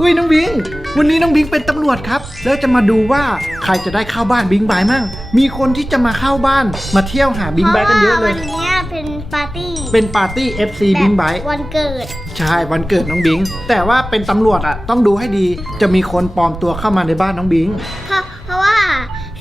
อุ้ยน้องบิง วันนี้น้องบิงเป็นตำรวจครับ แล้วจะมาดูว่าใครจะได้เข้าบ้านบิงบายมั่ง มีคนที่จะมาเข้าบ้านมาเที่ยวหาบิงบายกันเยอะเลย พราว่าวันเนี้ยเป็นปาร์ตี้เป็นปาร์ตี้ FC บิงบายแบบวันเกิด ใช่วันเกิดน้องบิง แต่ว่าเป็นตำรวจอะต้องดูให้ดี จะมีคนปลอมตัวเข้ามาในบ้านน้องบิง เพราะเพราะว่า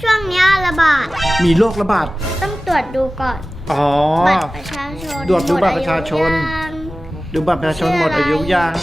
ช่วงเนี้ยระบาดมีโรคระบาด ต้องตรวจดูก่อนอ๋อ บัตรประชาชนตรวจดูบัตรประชาชน หมดอายุยังดูบัตรประชาชนหมดอายุยัง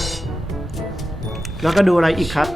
แล้วก็ดูอะไรอีกครับ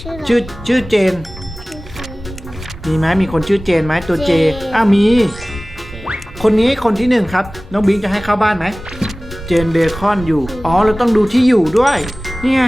ชื่อชื่อ ชื่อเจน มีไหมมีคนชื่อเจนไหมตัวเจเจอ้าวมี คนนี้คนที่หนึ่งครับ น้องบิงจะให้เข้าบ้านไหม เจนเบคอนอยู่ อ๋อ เราต้องดูที่อยู่ด้วย นี่ไง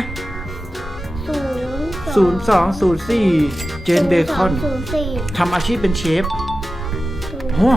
ศูนย์ศูนย์สองศูนย์สี่เจนเบคอนศูนย์สี่ทำอาชีพเป็นเชฟศูนย์โอ้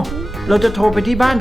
เราจะโทรไปที่บ้าน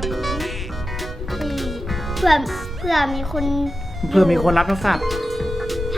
สี่เผื่อเผื่อมีคนเพื่อมีคนรับโทรศัพท์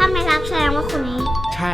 ถ้าไม่รับแสดงว่าคนนี้ ใช่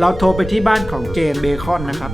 เราโทรไปที่บ้านของเจนเบคอนนะครับ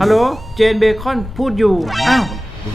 ฮัลโหลเจนเบคอนพูดอยู่อ้าว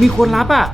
มีคนรับอะ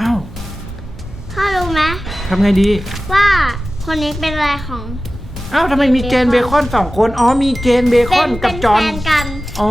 อ้าวพ่อรู้ไหมทำไงดีว่าคนนี้เป็นอะไรของอ้าวทำไมมีเจนเบคอนสองคนอ๋อมีเจนเบคเป็อนนกับเป็นจอแฟห์นนกัน อ๋อ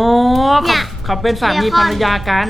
เนี่เขาย เขาเป็นสามีเบคอนภรรยากัน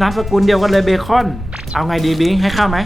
นามสกุลเดียวกันเลยเบคอน เอาไงดีบิงให้เข้าไหม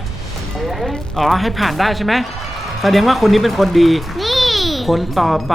อ๋อให้ผ่านได้ใช่ไหมแสดงว่าคนนี้เป็นคนดี นี่คนต่อไป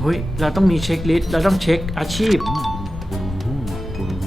เฮ้ยเราต้องมีเช็คลิสต์เราต้องเช็คอาชีพ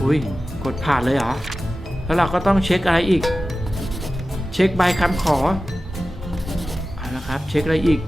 อุ้ยกดผ่านเลยเหรอแล้วเราก็ต้องเช็คอะไรอีก เช็คใบคำขอเอาละครับ เช็คอะไรอีก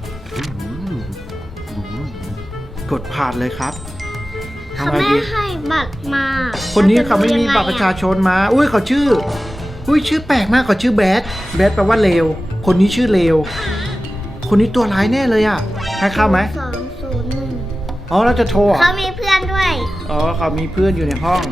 กดผ่านเลยครับเขาทำไงไม่ดีให้บัตรมาคนนี้จะเขาไม่มียังงบัตรประชาอชนมา อุ้ยเขาชื่อ อุ้ยชื่อแปลกมากเขาชื่อแบดแบดแปลว่าเลว คนนี้ชื่อเลว คนนี้ตัวร้ายแน่เลยอะ ให้เข้าไหมสองศูนย์หนึ่งอ๋อเราจะโทรเหรอเขามีเพื่อนด้วยอ๋อเขามีเพื่อนอยู่ในห้อง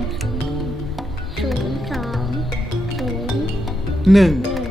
ศูนย์สองศูนย์หนึ่งหนึ่ง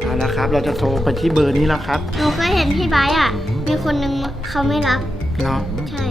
เอาละครับ เราจะโทรไปที่เบอร์นี้แล้วครับหนูเคยเห็นพี่ไบร์ทอะ มีคนนึงเขาไม่รับ เนาะใช่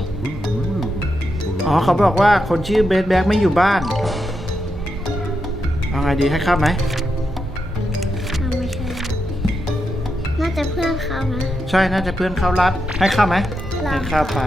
อ๋อเขาบอกว่าคนชื่อเบสแบ็กไม่อยู่บ้าน เอาไงดีให้เข้าไหมอ้าวไม่ใช่ น่าจะเพื่อนเขานะ ใช่น่าจะเพื่อนเขารับให้เข้าไหมรับ ให้เข้าไป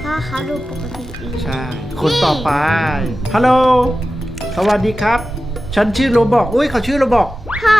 เพราะเขาดูปกติดีใช่ คนต่อไป ฮัลโหล สวัสดีครับ ฉันชื่อโรบอกอุ้ยเขาชื่อโรบอก พ่อ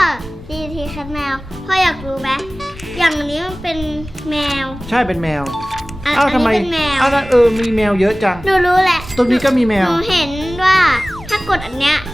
ดีทีแคทแมว พ่ออยากรู้ไหมอย่างนี้มันเป็นแมวใช่เป็นแมวอันอ้าวอันทำไมนี้เป็นแมว อ้าวแล้วเออ มีแมวเยอะจัง หนูรู้แหละตรงนี้ก็มีแมว หนูเห็นว่าถ้ากดอันเนี้ยและพ่อไม่อ้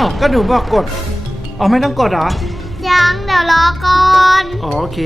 าวก็หนูบอกกดอ๋อไม่ต้องกดเหรอยังเดี๋ยวรอก่อนอ๋อโอเค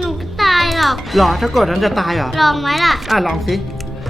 หนูก็ตายหรอก หรอถ้ากดนั้นจะตายเหรอลองไว้ล่ะอะลองสิ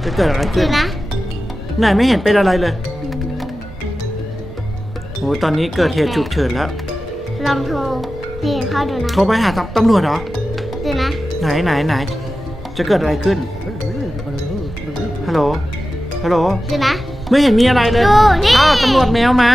จะเกิดอะไรดูขึ้นนะไหนไม่เห็นเป็นอะไรเลยโหตอนนี้เกิดเหตุฉุกเฉินแล้วลองโทรนี่เข้าดูนะโทรไปหาตำรวจเหรอดูนะไหนไหนไหนจะเกิดอะไรขึ้นฮัลโหลฮัลโหลดูนะ ไม่เห็นมีอะไรเลยดูนี่ อ้าวตำรวจแมวมา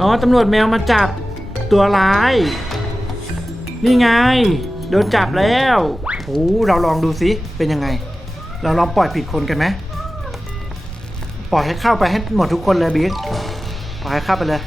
อ๋อตำรวจแมวมาจับตัวร้าย นี่ไง โดนจับแล้วโอ้เราลองดูสิเป็นยังไง เราลองปล่อยผิดคนกันไหมปล่อยให้เข้าไปให้หมดทุกคนเลยบิ๊กปล่อยให้เข้าไปเลย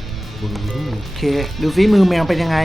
โอเค ดูซิมือแมวเป็นยังไง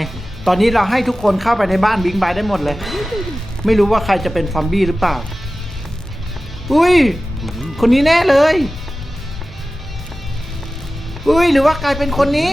ตอนนี้เราให้ทุกคนเข้าไปในบ้านบิ๊กไบได้หมดเลย ไม่รู้ว่าใครจะเป็นซอมบี้หรือเปล่า อุ้ย คนนี้แน่เลยอุ้ยหรือว่ากลายเป็นคนนี้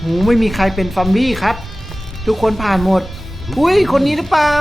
หูไม่มีใครเป็นซอมบี้ครับ ทุกคนผ่านหมด อุ้ยคนนี้หรือเปล่า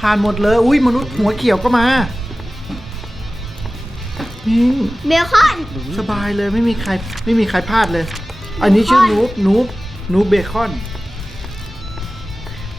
ผ่านหมดเลย อุ้ยมนุษย์หัวเขียวก็มาอืมเบลคอน สบายเลยไม่มีใครไม่มีใครพลาดเลย อันนี้ชื่อนูบนูบนูบเบคอน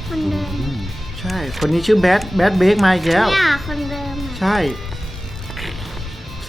คนเดิม ใช่ คนนี้ชื่อแบทแบทเบคมาอีกแล้ว เนี่ยคนเดิมอะใช่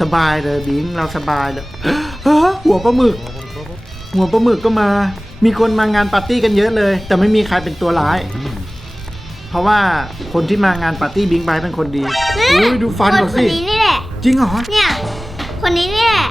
สบายเลยบิงเราสบายเลยฮะหัวปลาหมึก หัวปลาหมึกก็มา มีคนมางานปาร์ตี้กันเยอะเลย แต่ไม่มีใครเป็นตัวร้าย เพราะว่าคนที่มางานปาร์ตี้บิงไบเป็นคนดีอุ้ยดูฟันคนเขาคสินนี้นี่แหละ จริงเหรอเนี่ย คนนี้นี่แหละ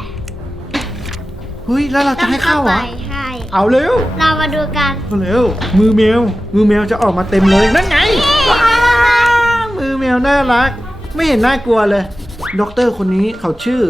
เฮ้ยแล้วเราจะให้เข้าเหรอ ต้องไปใช่ เอาเร็ว เรามาดูกันเอาเร็ว มือแมว มือแมวจะออกมาเต็มเลย นั่นไงว้าวมือแมวน่ารัก ไม่เห็นน่ากลัวเลย ด็อกเตอร์คนนี้เขาชื่อ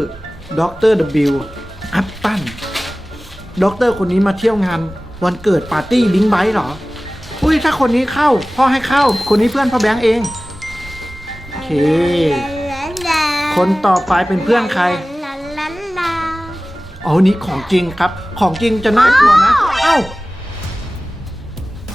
ด็อกเตอร์ W อัปตัน ด็อกเตอร์คนนี้มาเที่ยวงานวันเกิดปาร์ตี้บิงไบท์เหรอ อุ้ยถ้าคนนี้เข้า พ่อให้เข้า คนนี้เพื่อนพ่อแบงค์เอง โอเค คนต่อไปเป็นเพื่อนใคร ลาลาลาอ๋อนี่ของจริงครับ ของจริงจะน่ากลัวนะ เอ้า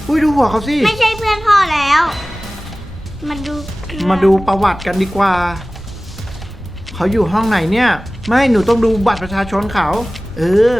อุ้ยดูหัวเขาสิ ไม่ใช่เพื่อนพ่อแล้ว มาดูมาดูประวัติกันดีกว่า เขาอยู่ห้องไหนเนี่ย ไม่หนูต้องดูบัตรประชาชนเขา เออ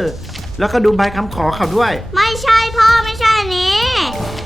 แล้วก็ดูใบคำขอเขาด้วย ไม่ใช่พ่อไม่ใช่อันนี้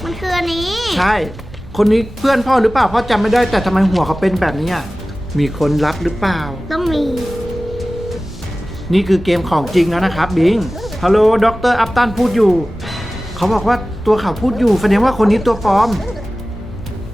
มันคืออันนี้ ใช่ คนนี้เพื่อนพ่อหรือเปล่าพ่อจำไม่ได้แต่ทำไมหัวเขาเป็นแบบนี้อะมีคนรับหรือเปล่า ต้องมี นี่คือเกมของจริงแล้วนะครับบิง ฮัลโหลด็อกเตอร์อัปตันพูดอยู่ เขาบอกว่าตัวเขาพูดอยู่แสดงว่าคนนี้ตัวปลอม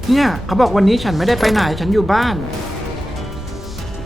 เนี่ยเขาบอกวันนี้ฉันไม่ได้ไปไหนฉันอยู่บ้าน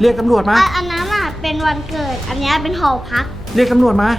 เรียกตำรวจมาอะอันนั้นอะเป็นวันเกิด อันเนี้ยเป็นหอพัก เรียกตำรวจมา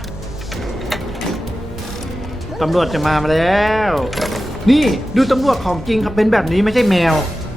ตำรวจจะมาแล้ว นี่ดูตำรวจของจริงครับเป็นแบบนี้ไม่ใช่แมว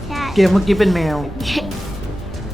ใช่เกมเมื่อกี้เป็นแมว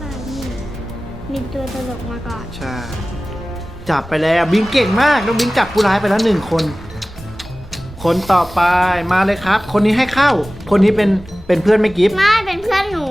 อะนี่มีตัวตลกมาก่อน ใช่ จับไปแล้วบิงเก่งมากน้องบิงจับผู้ร้ายไปแล้วหนึ่งคน คนต่อไปมาเลยครับ คนนี้ให้เข้า คนนี้เป็นเป็นเพื่อนไม่กิฟต์ไม่เป็นเพื่อนหนู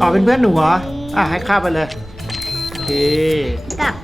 อ๋อเป็นเพื่อนหนูเหรออะให้เข้าไปเลยโอเค กับ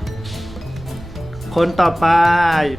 คนต่อไป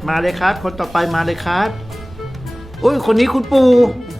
มาเลยครับ คนต่อไปมาเลยครับอุ้ยคนนี้คุณปู่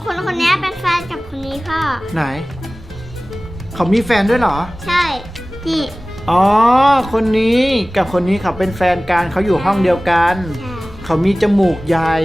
คนคนเนี้ยเป็นแฟนกับคนนี้พ่อไหน เขามีแฟนด้วยเหรอ ใช่นี่ อ๋อ คนนี้กับคนนี้เขาเป็นแฟนกันเขาอยู่ห้องเดียวกันใช่เขามีจมูกใหญ่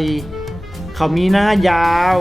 เขามีหน้ายาว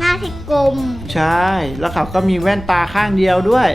หน้าที่กลม ใช่ แล้วเขาก็มีแว่นตาข้างเดียวด้วย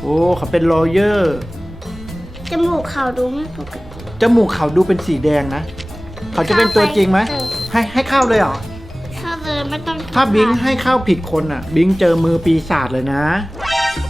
โอ้เขาเป็นโรเยอร์ จมูกเขาดูไม่ปกติจมูกเขาดูเป็นสีแดงนะ เขาจะเป็นตัวจริงไหมเออให้ให้เข้าเลยเหรอ เข้าเลยไม่ต้องถ้าบิงให้เข้าผิดคนอะ บิงเจอมือปีศาจเลยนะ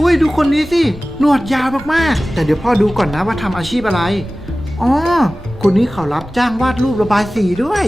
อุ้ยดูคนนี้สิ หนวดยาวมากๆ แต่เดี๋ยวพ่อดูก่อนนะว่าทำอาชีพอะไร อ๋อ คนนี้เขารับจ้างวาดรูประบายสีด้วย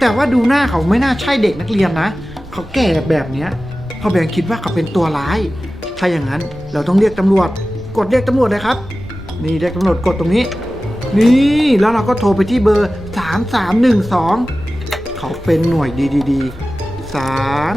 แต่ว่าดูหน้าเขาไม่น่าใช่เด็กนักเรียนนะ เขาแก่แบบเนี้ยพ่อแบงค์คิดว่าเขาเป็นตัวร้าย ถ้าอย่างนั้นเราต้องเรียกตำรวจ กดเรียกตำรวจเลยครับ นี่เรียกตำรวจกดตรงนี้ นี่แล้วเราก็โทรไปที่เบอร์ 3312 เขาเป็นหน่วยดีดีดีสาม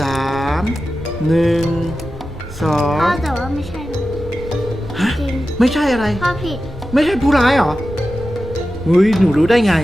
สามหนึ่ง สอพ่องแต่ว่าไม่ใช่นะจริงไม่ใช่อะไร พ่อผิด ไม่ใช่ผู้ร้ายเหรอเฮ้ยหนูรู้ได้ไง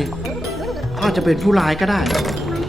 พ่อจะเป็นผู้ร้ายก็ได้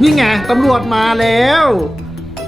นี่ไงตำรวจมาแล้ว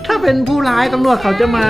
ถ้าเป็นผู้ร้ายตำรวจเขาจะมา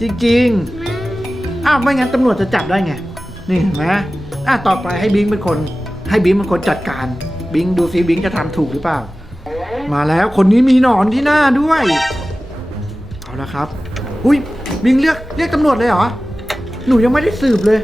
จริงๆอ้าวไม่งั้นตำรวจจะจับได้ไง นี่เห็นไหมอะต่อไปให้บิงเป็นคน ให้บิงเป็นคนจัดการ บิงดูซิบิงจะทำถูกหรือเปล่า มาแล้วคนนี้มีหนอนที่หน้าด้วย เอาละครับ อุ้ย บิงเรียกเรียกตำรวจเลยเหรอ หนูยังไม่ได้สืบเลย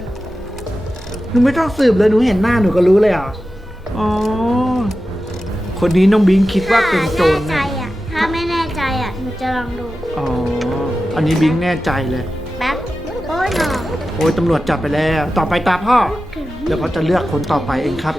หนูไม่ต้องสืบเลย หนูเห็นหน้าหนูก็รู้เลยเหรอ อ๋อ คนนี้น้องบิงคิดว่าเป็นโจรแน่ใจนะอะ ถ้าไม่แน่ใจอะ หนูจะลองดู อ๋อ อันนี้บิงแน่ใจเลย แป๊บ โอ้ยหนอโอ้ยตำรวจจับไปแล้ว ต่อไปตาพ่อ เดี๋ยวเขาจะเลือกคนต่อไปเองครับ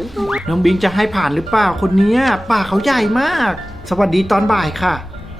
น้องบิงจะให้ผ่านหรือเปล่า คนเนี้ยป่ากเขาใหญ่มาก สวัสดีตอนบ่ายค่ะ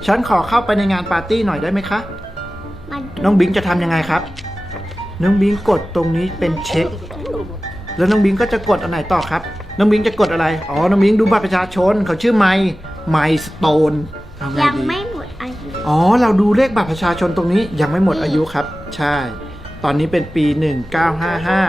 ฉันขอเข้าไปในงานปาร์ตี้หน่อยได้ไหมคะ มาดูน้องบิงจะทำยังไงครับ น้องบิงกดตรงนี้เป็นเช็ค แล้วน้องบิงก็จะกดอันไหนต่อครับ น้องบิงจะกดอะไร อ๋อ น้องบิงดูบัตรประชาชนเขาชื่อไมไมสโตนทำไงยังดี ไม่หมดอายุ อ๋อ เราดูเลขบัตรประชาชนตรงนี้ยังไม่หมดอายุครับ ใช่ ตอนนี้เป็นปี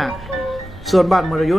1955 ส่วนบัตรหมดอายุ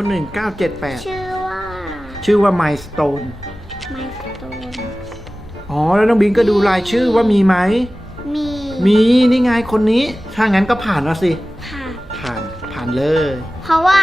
1978 ชื่อว่าชื่อว่า Milestone ไมสโตนอ๋อ แล้วน้องบิงก็ดูรายชื่อว่ามีไหม มีมีนี่ไงคนนี้ ถ้างั้นก็ผ่านแล้วสิค่ะผ่านผ่านเลย เพราะว่า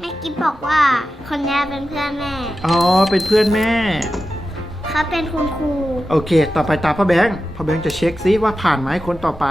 แม่กิ๊บบอกว่าคนนี้เป็นเพื่อนแม่ อ๋อ เป็นเพื่อนแม่ เขาเป็นคุณครู โอเค ต่อไปตามพ่อแบงค์พ่อแบงค์จะเช็คซิว่าผ่านไหมคนต่อไป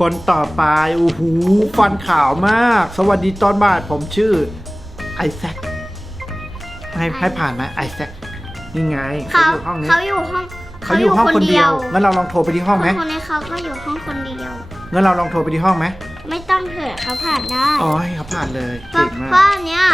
คนต่อไปโอ้โหฟันขาวมาก สวัสดีตอนบ่ายผมชื่อไอแซคให้ให้ผ่านไหมไอแซคนี่ไงเขาอยู่ห้องนี้เขาอยู่ห้อง เขาอยู่ห้องคนเดียว งั้นเราลองโทรไปที่ห้องไหมคนนี้เขาก็อยู่ห้องคนเดียว งั้นเราลองโทรไปที่ห้องไหม ไม่ต้องเถอะเขาผ่านได้อ๋อให้เขาผ่านเลยเพราะเก่งมาเพราะก อันเนี้ย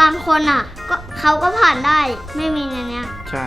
บางคนอะ ก็เขาก็ผ่านได้ไม่มีในเนี้ย ใช่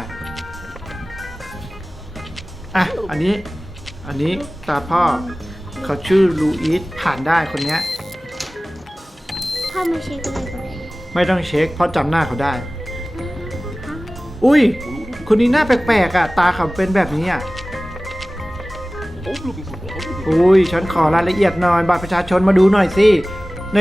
อะ อันนี้ อันนี้ตาพ่อ เขาชื่อลูอิสผ่านได้คนเนี้ยพ่อไม่เช็คอะไรก็ได้ไม่ต้องเช็คเพราะจำหน้าเขาได้ อุ้ย คนนี้หน้าแปลกๆอะ ตาเขาเป็นแบบนี้อะ อุ้ยฉันขอรายละเอียดหน่อยบัตรประชาชนมาดูหน่อยสิ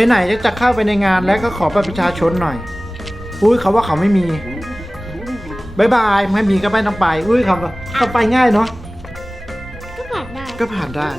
ไหนๆจะเข้าไปในงานแล้วก็ขอบัตรประชาชนหน่อย อุ้ยเขาว่าเขาไม่มีบายบายไม่มีก็ไม่ต้องไป อุ้ยเขาเขาไปง่ายเนาะก็ผ่านได้ก็ผ่านได้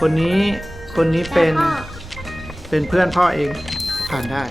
คนนี้คนนี้เป็นแต่พ่อเป็นเพื่อนพ่อเองผ่านได้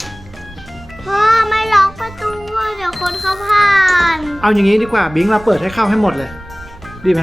คนเข้าผ่านเอาอย่างนี้ดีกว่าบิงเราเปิดให้เข้าให้หมดเลย ดีไหม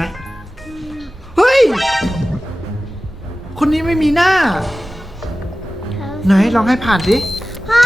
เฮ้ย คนนี้ไม่มีหน้า ไหนลองให้ผ่านสิพ่อ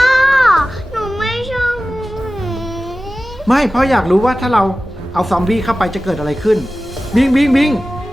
หนูไม่ชอบหมูไม่เพราะอยากรู้ว่าถ้าเราเอาซอมบี้เข้าไปจะเกิดอะไรขึ้น บิงบิงบิง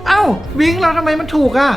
เอ้าบิงเราทำไมมันถูกอะ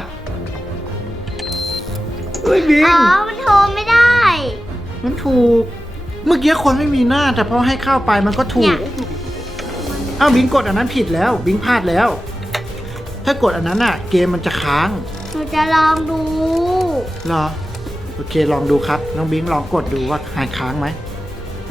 เฮ้ยบิงอ๋อมันโทรไม่ได้ มันถูก เมื่อกี้คนไม่มีหน้า แต่พอให้เข้าไปมันก็ถูเนี่กยเอ้าบิงกดอันนั้นผิดแล้ว บิงพลาดแล้ว ถ้ากดอันนั้นอะ เกมมันจะค้างหนูจะลองดู เหรอ โอเคลองดูครับ น้องบิงลองกดดูว่าหายค้างไหม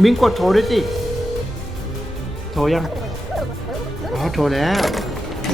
บิงกดโทรด้วยสิ โทรยังอ๋อโทรแล้ว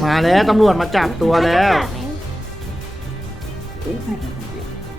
มาแล้วตำรวจมาจับตัวแล้ว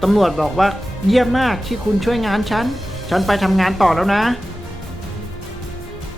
ตำรวจบอกว่าเยี่ยมมากที่คุณช่วยงานฉัน ฉันไปทำงานต่อแล้วนะ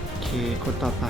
โอเคคนต่อไป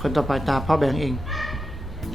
คนต่อไปตาพ่อแบงค์เอง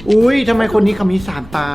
อุ้ยทำไมคนนี้เขามีสามตา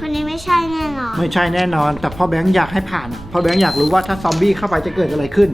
คนนี้ไม่ใช่แน่นอน ไม่ใช่แน่นอน แต่พ่อแบงค์อยากให้ผ่านอะพ่อแบงค์อยากรู้ว่าถ้าซอมบี้เข้าไปจะเกิดอะไรขึ้น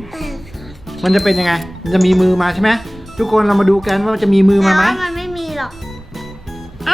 มันจะเป็นยังไง มันจะมีมือมาใช่ไหมทุกคนเรามาดูกันว่ามันจะมีมือมาไหมแต่ว่มันไม่มีหรอก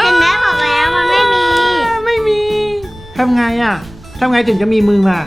เห็นไหมบอกแล้วมันไม่มีไม่มีทำไงอะทำไงถึงจะมีมือมา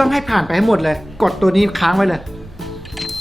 ต้องให้ผ่านไปให้หมดเลย กดตัวนี้ค้างไว้เลย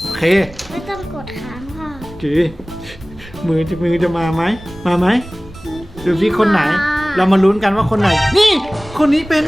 โอเคไม่ต้องกดค้างค่ะโอเคมือจะมือจะมาไหม มาไหมดูสิคนไหน เรามาลุ้นกันว่าคนไหน นี่ คนนี้เป็น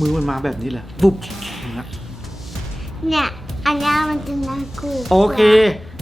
มือมันมาแบบนี้แหละบุบอย่างเงี้ยเนี่ย อันนี้มันจะน่ากลัวโอเค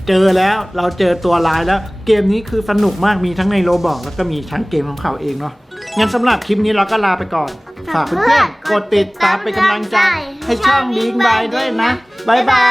เจอแล้วเราเจอตัวร้ายแล้ว เกมนี้คือสนุกมากมีทั้งในโรบอกแล้วก็มีทั้งเกมของเขาเองเนาะ งั้นสำหรับคลิปนี้เราก็ลาไปก่อน ฝากเพื่อนๆกดติดตามเป็นกำลังใจ ให้ช่องบิงบายด้วยนะบายบา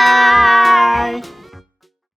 ย